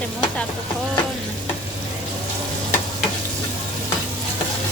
ใส่หมูสับทุกคน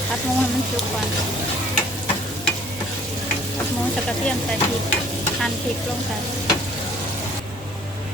ผัดหมูให้มันสุกก่อนผัดหมูใส่กระเทียมใส่พริกหั่นพริกลงไป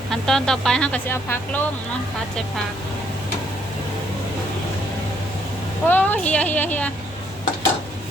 ขั้นตอนต่อไปเราก็จะเอาผักลงเนาะผัดใส่ผักโอ้เฮียเฮียเฮีย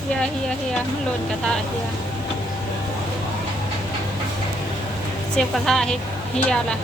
เฮียเฮียเฮียมันหล่นกระทะเฮียเสียบกระทะเฮียละ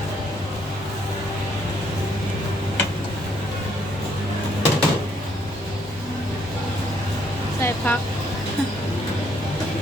ใส่ผัก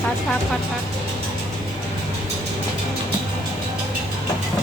พัดพัก พัดพัก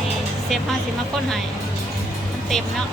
นี่เสียบผ้าสิมาค้นให้มันเต็มเนาะ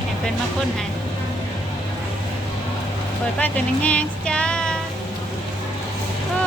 แข่งเป็นมาค้นให้เปิดไฟเกินแห้งจ้าโอ้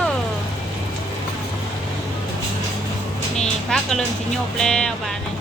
นี่พักก็เริ่มสิโยบแล้วบ้านนี้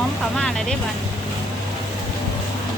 อมเขามาเลยได้บ้าน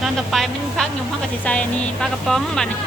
ตอนต่อไปมันพักโยมพักกับสิใส่อันนี้ปลากระป๋องบ้านนี้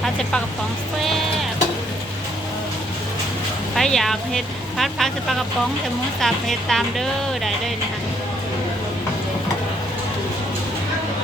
พัดใส่ปลากระป๋องแซ่บใครอยากเห็ดพัดพักใส่ปลากระป๋องใส่หมูสับเห็ดตามเด้อได้เลยนะคะ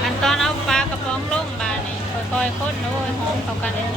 อันตอนเอาปลากระป๋องลงบ้านนี้ค่อยๆค้นโอ้ยหอมเข้ากันเลย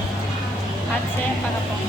พัดแซ่บปลากระป๋อง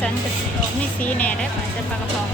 สันก็สีออกนี่สีแหน่ได้ป่ะจะปลากระป๋อง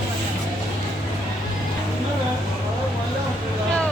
โย่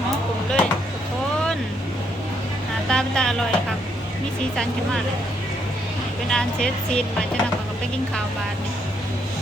หอมกลุ่มเลยทุกคนหาตาเป็นตาอร่อยครับ มีสีสันขึ้นมาเลยเป็นอันเช็ดซีนมาจะนำกลับไปกินข้าวบาทนี่